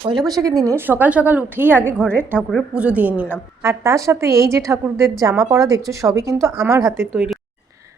পয়লা বৈশাখের দিনে সকাল সকাল উঠেই আগে ঘরের ঠাকুরের পুজো দিয়ে নিলাম। আর তার সাথে এই যে ঠাকুরদের জামা পরা দেখছ, সবই কিন্তু আমার হাতের তৈরি।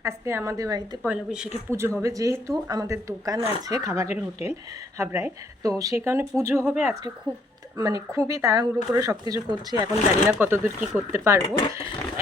আজকে আমাদের বাড়িতে পয়লা বৈশাখে পুজো হবে, যেহেতু আমাদের দোকান আছে খাবারের হোটেল হাবড়ায়। তো সেই কারণে পুজো হবে। আজকে খুব মানে খুবই তাড়াহুড়ো করে সব কিছু করছি। এখন জানি না কতদূর কী করতে পারব।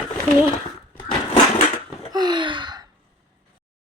এখনই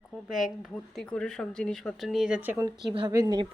খুব ব্যাগ ভর্তি করে সব জিনিসপত্র নিয়ে যাচ্ছে। এখন কীভাবে নেব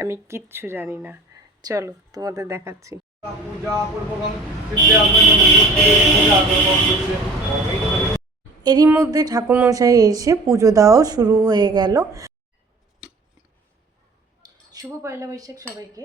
আমি কিচ্ছু জানি না। চলো, তোমাদের দেখাচ্ছি। এরই মধ্যে ঠাকুরমশাই এসে পুজো দেওয়াও শুরু হয়ে গেল। শুভ পয়লা বৈশাখ সবাইকে।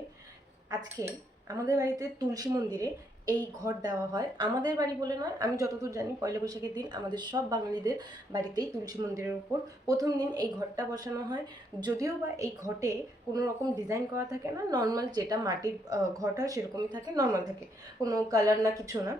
আজকে আমাদের বাড়িতে তুলসী মন্দিরে এই ঘর দেওয়া হয়। আমাদের বাড়ি বলে নয়, আমি যতদূর জানি পয়লা বৈশাখের দিন আমাদের সব বাঙালিদের বাড়িতেই তুলসী মন্দিরের উপর প্রথম দিন এই ঘরটা বসানো হয়। যদিও বা এই ঘটে কোনো রকম ডিজাইন করা থাকে না নর্মাল যেটা মাটির ঘরটা হয় সেরকমই থাকে নর্মাল থাকে। কোনো কালার না, কিছু না।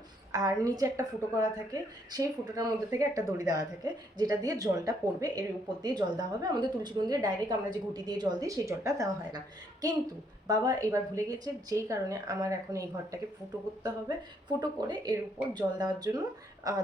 আর নিচে একটা ফুটো করা থাকে, সেই ফুটোটার মধ্যে থেকে একটা দড়ি দেওয়া থাকে, যেটা দিয়ে জলটা পড়বে, এর উপর দিয়ে জল দেওয়া হবে। আমাদের তুলসী মন্দিরে ডাইরেক্ট আমরা যে ঘুটি দিয়ে জল দিই, সেই জলটা দেওয়া হয় না। কিন্তু বাবা এবার ভুলে গেছে, যেই কারণে আমার এখন এই ঘরটাকে ফুটো করতে হবে। ফুটো করে এর উপর জল দেওয়ার জন্য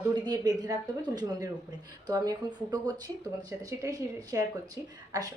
দড়ি দিয়ে বেঁধে রাখতে হবে তুলসী মন্দিরের উপরে। তো আমি এখন ফুটো করছি, তোমাদের সাথে সেটাই শেয়ার করছি। আসো।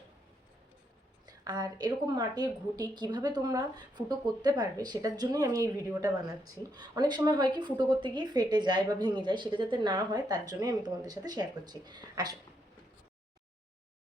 আর এরকম মাটির ঘুটি কীভাবে তোমরা ফুটো করতে পারবে সেটার জন্যই আমি এই ভিডিওটা বানাচ্ছি। অনেক সময় হয় কি ফুটো করতে গিয়ে ফেটে যায় বা ভেঙে যায়, সেটা যাতে না হয় তার জন্যই আমি তোমাদের সাথে শেয়ার করছি। আসো।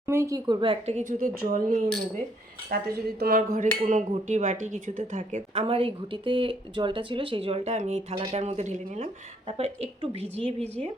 তুমি কি করবে? একটা কিছুতে জল নিয়ে নেবে, তাতে যদি তোমার ঘরে কোনো ঘটি বাটি কিছুতে থাকে, আমার এই ঘটিতে জলটা ছিল, সেই জলটা আমি এই থালাটার মধ্যে ঢেলে নিলাম, তারপর একটু ভিজিয়ে ভিজিয়ে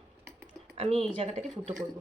আমি এই জায়গাটাকে ফুটো করব।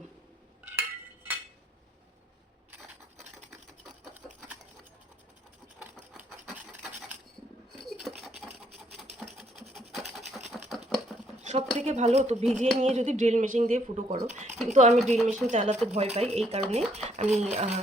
সব থেকে ভালো তো ভিজিয়ে নিয়ে যদি ড্রিল মেশিন দিয়ে ফুটো করো। কিন্তু আমি ড্রিল মেশিন চালাতে ভয় পাই, এই কারণে আমি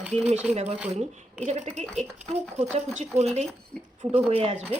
ড্রিল মেশিন ব্যবহার করিনি। এই জায়গাটাকে একটু খোঁচাখুচি করলেই ফুটো হয়ে আসবে।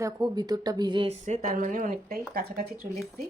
দেখো ভিতরটা ভিজে এসছে, তার মানে অনেকটাই কাছাকাছি চলে এসছি।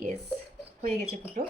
ইয়েস হয়ে গেছে ফুটো।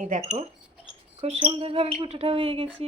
এই দেখো, খুব সুন্দরভাবে ফুটোটা হয়ে গেছে।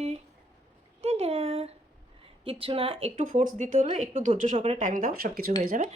কিচ্ছু না, একটু ফোর্স দিতে হলে, একটু ধৈর্য সহকারে টাইম দাও সব কিছু হয়ে যাবে।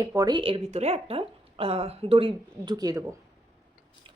এরপরেই এর ভিতরে একটা দড়ি ঢুকিয়ে দেবো।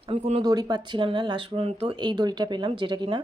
আমি কোনো দড়ি পাচ্ছিলাম না লাস্ট পর্যন্ত এই দড়িটা পেলাম, যেটা কিনা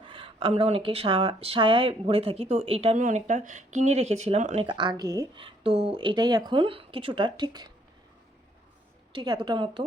আমরা অনেকে সায়ায় ভরে থাকি। তো এইটা আমি অনেকটা কিনে রেখেছিলাম অনেক আগে। তো এটাই এখন কিছুটা ঠিক ঠিক এতটা মতো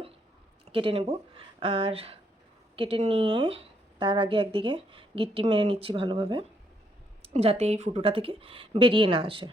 কেটে নেব। আর কেটে নিয়ে তার আগে একদিকে গিট্টি মেরে নিচ্ছি ভালোভাবে, যাতে এই ফুটোটা থেকে বেরিয়ে না আসে।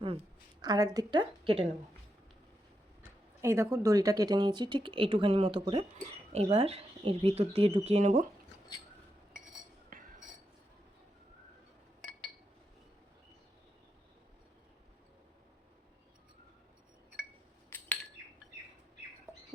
হুম আর একদিকটা কেটে নেব। এই দেখো দড়িটা কেটে নিয়েছি, ঠিক এইটুখানি মতো করে। এবার এর ভিতর দিয়ে ঢুকিয়ে নেব।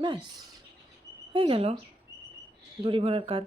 ব্যাস, হয়ে গেল দড়ি ভরার কাজ।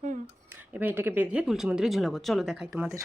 হুম, এবার এটাকে বেঁধে তুলসী মন্দিরে ঝুলাবো। চলো দেখাই তোমাদের।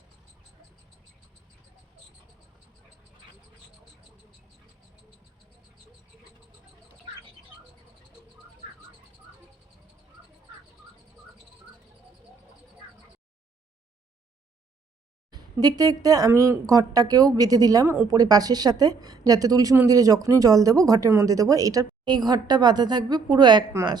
দেখতে দেখতে আমি ঘরটাকেও বেঁধে দিলাম উপরে বাঁশের সাথে, যাতে তুলসী মন্দিরে যখনই জল দেবো, ঘটের মধ্যে দেবো। এটা এই ঘরটা বাঁধা থাকবে পুরো এক মাস।